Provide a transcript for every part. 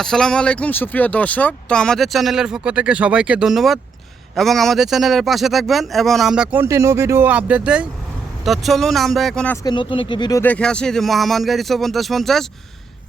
আসসালামু আলাইকুম, সুপ্রিয় দর্শক। তো আমাদের চ্যানেলের পক্ষ থেকে সবাইকে ধন্যবাদ এবং আমাদের চ্যানেলের পাশে থাকবেন এবং আমরা কন্টিনিউ ভিডিও আপডেট দেই। তো চলুন, আমরা এখন আজকে নতুন একটি ভিডিও দেখে আসি, যে মহামান গাড়ি পঞ্চাশ পঞ্চাশ।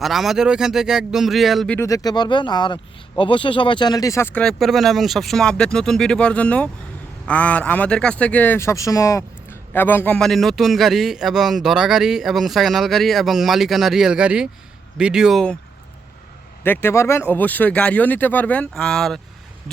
আর আমাদের ওইখান থেকে একদম রিয়েল ভিডিও দেখতে পারবেন। আর অবশ্যই সবাই চ্যানেলটি সাবস্ক্রাইব করবেন এবং সবসময় আপডেট নতুন ভিডিও পাওয়ার জন্য। আর আমাদের কাছ থেকে সবসময় এবং কোম্পানির নতুন গাড়ি এবং ধরা গাড়ি এবং সাইনাল গাড়ি এবং মালিকানা রিয়েল গাড়ি ভিডিও দেখতে পারবেন, অবশ্যই গাড়িও নিতে পারবেন। আর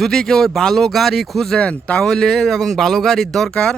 যদি কেউ ভালো গাড়ি খুঁজেন, তাহলে এবং ভালো গাড়ির দরকার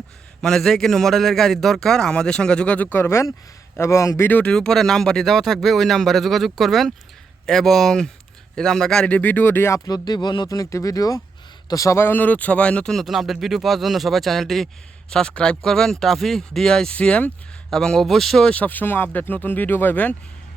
মানে যে কোনো মডেলের গাড়ির দরকার, আমাদের সঙ্গে যোগাযোগ করবেন এবং ভিডিওটির উপরে নাম্বারটি দেওয়া থাকবে, ওই নাম্বারে যোগাযোগ করবেন। এবং যে আমরা গাড়িটি ভিডিওটি আপলোড দিব, নতুন একটি ভিডিও। তো সবাই অনুরোধ, সবাই নতুন নতুন আপডেট ভিডিও পাওয়ার জন্য সবাই চ্যানেলটি সাবস্ক্রাইব করবেন টাফি ডিআইসিএম, এবং অবশ্যই সবসময় আপডেট নতুন ভিডিও পাইবেন।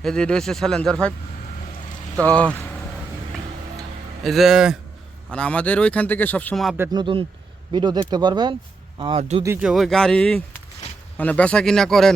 এই রয়েছে স্যালেঞ্জার ফাইভ তো এই যে, আর আমাদের ওইখান থেকে সবসময় আপডেট নতুন ভিডিও দেখতে পারবেন। আর যদি কেউ ওই গাড়ি মানে বেচা কিনা করেন,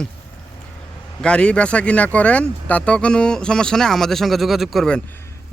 গাড়ি বেচা কিনা করেন তাতেও কোনো সমস্যা নেই, আমাদের সঙ্গে যোগাযোগ করবেন।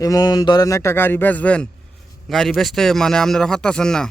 এমন ধরেন একটা গাড়ি বেচবেন, গাড়ি বেচতে মানে আপনারা পারতেছেন না।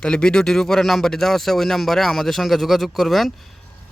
তাহলে ভিডিওটির উপরে নাম্বারটি দেওয়া আছে, ওই নাম্বারে আমাদের সঙ্গে যোগাযোগ করবেন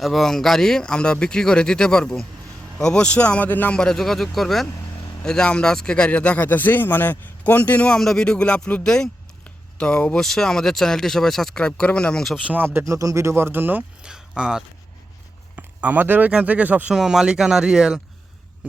এবং গাড়ি আমরা বিক্রি করে দিতে পারব। অবশ্যই আমাদের নাম্বারে যোগাযোগ করবেন। এই যে আমরা আজকে গাড়িটা দেখাইতেছি মানে কন্টিনিউ আমরা ভিডিওগুলো আপলোড দেই। তো অবশ্যই আমাদের চ্যানেলটি সবাই সাবস্ক্রাইব করবেন এবং সবসময় আপডেট নতুন ভিডিও পাওয়ার জন্য। আর আমাদের ওইখান থেকে সবসময় মালিকানা রিয়েল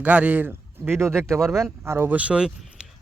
গাড়ির ভিডিও দেখতে পারবেন, আর অবশ্যই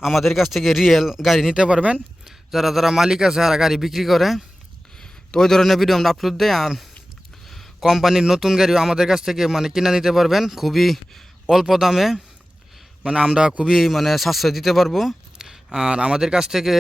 আমাদের কাছ থেকে রিয়েল গাড়ি নিতে পারবেন। যারা যারা মালিক আছে আর গাড়ি বিক্রি করে, তো ওই ধরনের ভিডিও আমরা আপলোড দেই। আর কোম্পানির নতুন গাড়িও আমাদের কাছ থেকে মানে কিনে নিতে পারবেন, খুবই অল্প দামে। মানে আমরা খুবই মানে সাশ্রয় দিতে পারব। আর আমাদের কাছ থেকে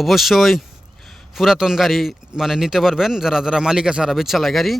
অবশ্যই পুরাতন গাড়ি মানে নিতে পারবেন, যারা যারা মালিক আছে, আর চালায় গাড়ি।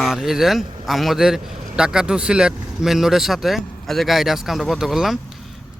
আর এই যে আমাদের ঢাকা টু সিলেট মেন রোডের সাথে আজ গাড়িটা আজকে আমরা বদ্ধ করলাম।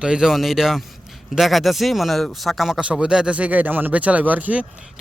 তো এই যেমন এইটা দেখাইতেছি মানে সাকা মাকা সবই দেখাইতেছি গাড়িটা মানে বেচা লাগবে আর কি।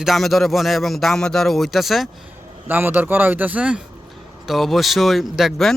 দামে দরে বনে এবং দামে দরে হইতেছে, দামে দর করা হইতেছে, তো অবশ্যই দেখবেন।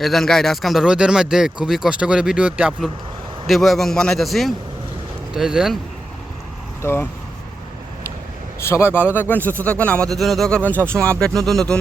এই গাইড, আজকে আমরা রোদের মধ্যে খুবই কষ্ট করে ভিডিও একটি আপলোড দেবো এবং বানাইতেছি। তো এই দেন তো সবাই ভালো থাকবেন, সুস্থ থাকবেন, আমাদের জন্য দোয়া করবেন। সবসময় আপডেট নতুন নতুন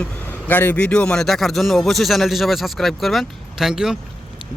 গাড়ির ভিডিও মানে দেখার জন্য অবশ্যই চ্যানেলটি সবাই সাবস্ক্রাইব করবেন। থ্যাংক ইউ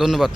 ধন্যবাদ।